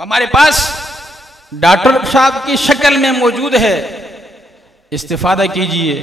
हमारे पास डॉक्टर साहब की शक्ल में मौजूद है। इस्तेफादा कीजिए।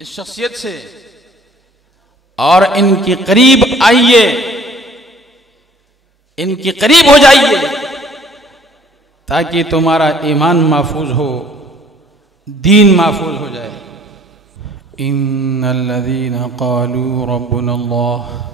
इस शख्सियत से और इनके करीब आइए। इनके करीब हो जाइए ताकि तुम्हारा ईमान महफूज हो, दीन महफूज हो जाए। इन्नल्लज़ीन क़ालू रब्बुनल्लाह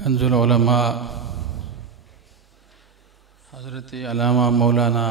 कंजुलमा हज़रत अलामा मौलाना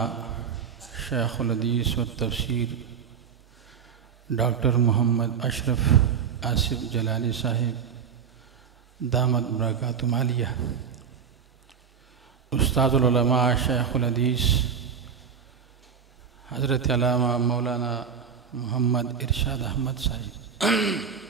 शेख़ुलदीस व तफसीर, डॉक्टर मोहम्मद अशरफ आसिफ जलाली साहिब, दामद बरक़ात मालिया उस्तादुलमा शेख़ुलदीस हज़रत अलामा मौलाना मोहम्मद इरशाद अहमद साहिब।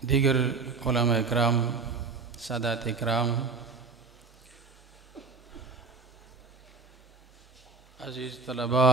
दीगर कराम सादात कराम अज़ीज़ तलबा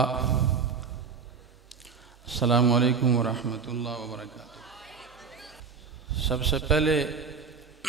अलैक्म वरहमतुल्लाह वबरकातुहू। सबसे पहले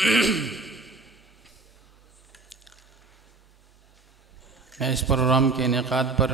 मैं इस प्रोग्राम के इनका पर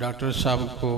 डॉक्टर साहब को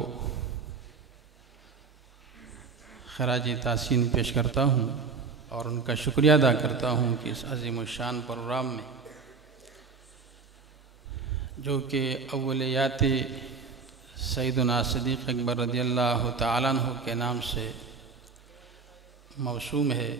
खराज तासीन पेश करता हूँ और उनका शुक्रिया अदा करता हूँ कि इस अजीम शान प्रोग्राम में, जो कि अवलियात सईदना सदीक़ अकबर रदी तु के नाम से मौसूम है,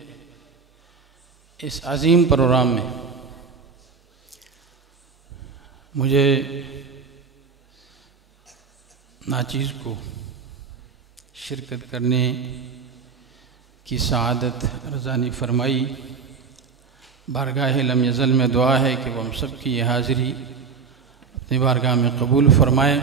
इस अजीम प्रोग्राम में मुझे नाचीज़ को शिरकत करने की शहादत रजानी फरमाई। बारगाह लम यज़ल में दुआ है कि वह हम सब की ये हाज़िरी अपनी बारगाह में कबूल फरमाए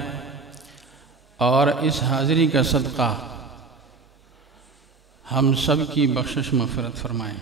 और इस हाज़िरी का सदक़ा हम सब की बख्शिश मफ़रत फरमाएँ।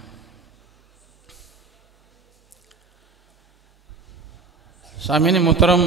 सामिन मोहतरम,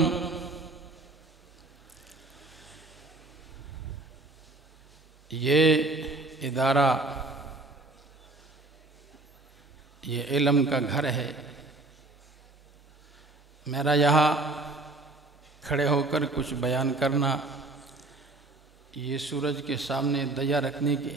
ये इदारा ये इलम का घर है। मेरा यहाँ खड़े होकर कुछ बयान करना, ये सूरज के सामने दया रखने के,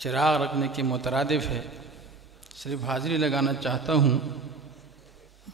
चिराग रखने के मुतरदफ़ है। सिर्फ़ हाज़िरी लगाना चाहता हूँ।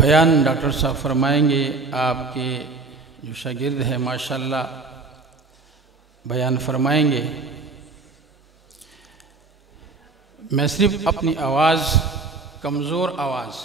बयान डॉक्टर साहब फरमाएँगे, आपके जो शागिर्द है, माशाल्लाह, बयान फरमाएँगे। मैं सिर्फ़ अपनी आवाज़, कमज़ोर आवाज़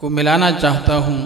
को मिलाना चाहता हूँ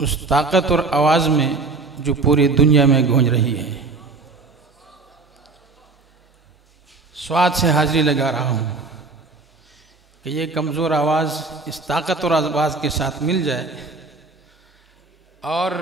उस ताकत और आवाज़ में जो पूरी दुनिया में गूंज रही है। स्वाद से हाजिरी लगा रहा हूँ कि ये कमज़ोर आवाज़ इस ताकत और आवाज़ के साथ मिल जाए और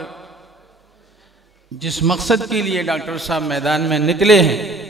जिस मकसद के लिए डॉक्टर साहब मैदान में निकले हैं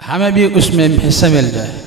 हमें भी उसमें हिस्सा मिल जाए।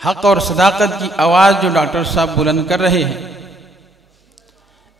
हक और सदाकत की आवाज़ जो डॉक्टर साहब बुलंद कर रहे हैं,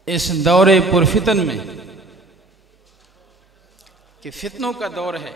इस दौरे पुरफितन में कि फितनों का दौर है।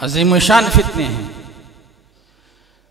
अजीम शान फितने हैं।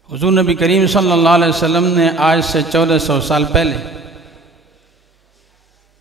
हुजूर नबी करीम सल्लल्लाहु अलैहि वसल्लम ने आज से चौदह सौ साल पहले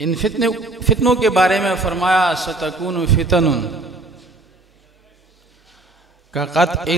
इन फितने, फितनों के बारे में फरमाया, सतकून फितन का कत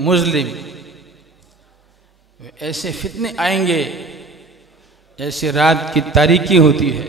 मुस्लिम ऐसे फितने आएँगे, जैसे रात की तारीकी होती है।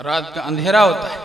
रात का अंधेरा होता है।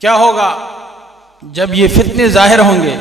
क्या होगा जब ये फितने ज़ाहिर होंगे?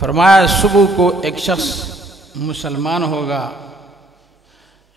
फरमाया, सुबह को एक शख्स मुसलमान होगा।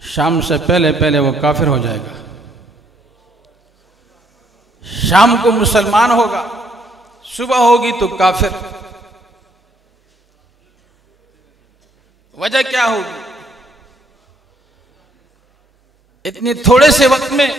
शाम से पहले पहले वो काफिर हो जाएगा। शाम को मुसलमान होगा, सुबह होगी तो काफिर। वजह क्या होगी? इतने थोड़े से वक्त में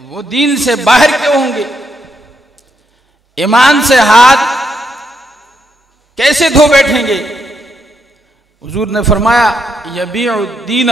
वो दीन से बाहर क्यों होंगे? ईमान से हाथ कैसे धो बैठेंगे? हजूर ने फरमाया यबी दीन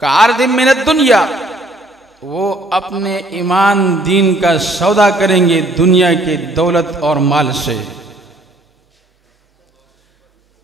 कार दिन मिनत दुनिया। वो अपने ईमान दीन का सौदा करेंगे दुनिया की दौलत और माल से।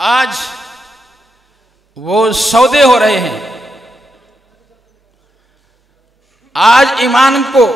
आज वो सौदे हो रहे हैं। आज ईमान को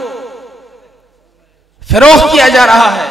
फरोख किया जा रहा है।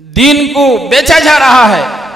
दीन को बेचा जा रहा है।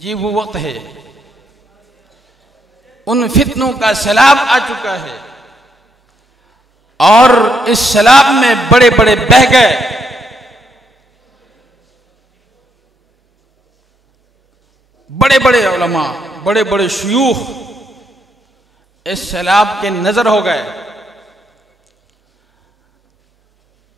ये वो वक्त है। उन फितनों का सैलाब आ चुका है। और इस सैलाब में बड़े बड़े बह गए। बड़े बड़े उलमा बड़े बड़े शयूख इस सैलाब के नज़र हो गए।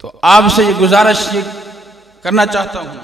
तो आपसे ये गुजारिश करना चाहता हूँ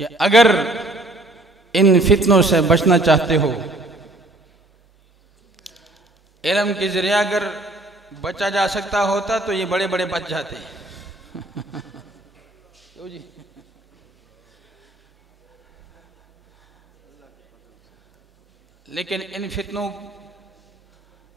कि अगर इन फितनों से बचना चाहते हो इलम के ज़रिए अगर बचा जा सकता होता तो ये बड़े बड़े बच जाते। जी। लेकिन इन फितनों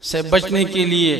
से बचने के लिए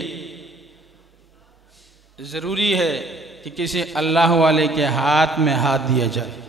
ज़रूरी है कि किसी अल्लाह वाले के हाथ में हाथ दिया जाए।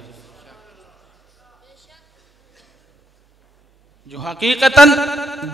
जो हकीकतन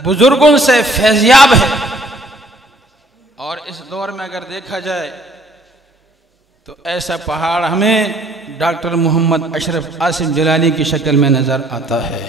बुज़ुर्गों से फैजियाब है। और इस दौर में अगर देखा जाए तो ऐसा पहाड़ हमें डॉक्टर मोहम्मद अशरफ आसिम जलाली की शक्ल में नज़र आता है।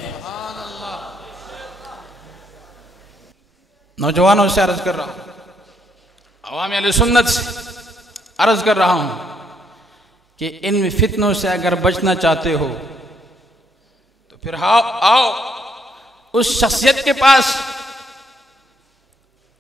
नौजवानों से अर्ज़ कर रहा हूँ, अवाम सुन्नत से अर्ज़ कर रहा हूँ कि इन फितनों से अगर बचना चाहते हो तो फिर आओ आओ। उस शख्सियत के पास,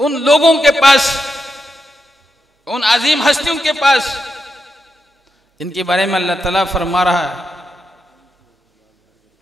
उन लोगों के पास, उन अजीम हस्तियों के पास, जिनके बारे में अल्लाह तला फरमा रहा है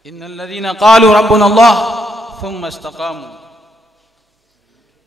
इन रबन अल्लाह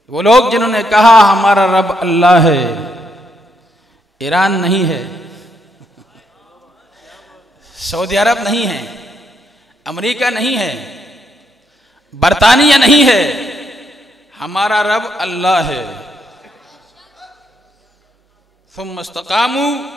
वो लोग जिन्होंने कहा, हमारा रब अल्लाह है, ईरान नहीं है, सऊदी अरब नहीं है, अमेरिका नहीं है बरतानिया नहीं है। हमारा रब अल्लाह है। तुम मस्तकामू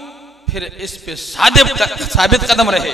फिर इस पे साबित साबित कदम रहे।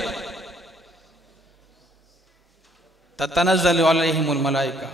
तनजलमलाइका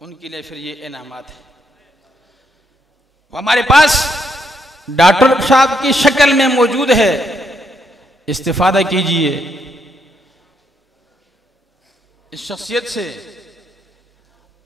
उनके लिए फिर ये इनामत है। हमारे पास डॉक्टर साहब की शक्ल में मौजूद है। इस्तीफादा कीजिए। इस शख्सियत से।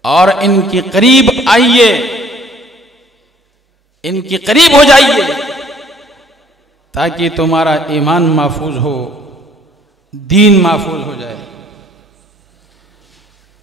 और इनके करीब आइए। इनके करीब हो जाइए। ताकि तुम्हारा ईमान महफूज हो, दीन महफूज हो जाए।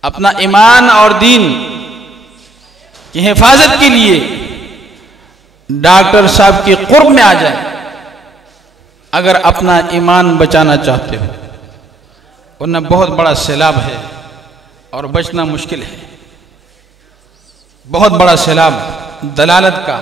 अपना ईमान और दीन की हिफाजत के लिए डॉक्टर साहब के कुर्ब में आ जाए। अगर अपना ईमान बचाना चाहते हो। वरना बहुत बड़ा सैलाब है और बचना मुश्किल है। बहुत बड़ा सैलाब दलालत का,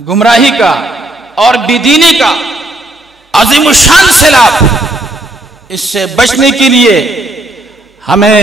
गुमराही का और बेदीनी का अजीमुशान सैलाब इससे बचने के लिए हमें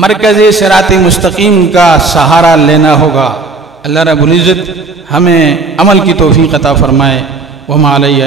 मरकज़ सरात मुस्तकीम का सहारा लेना होगा। अल्लाह रबुल्ज़त हमें अमल की तोफ़ी अता फ़रमाए। वमा अलैया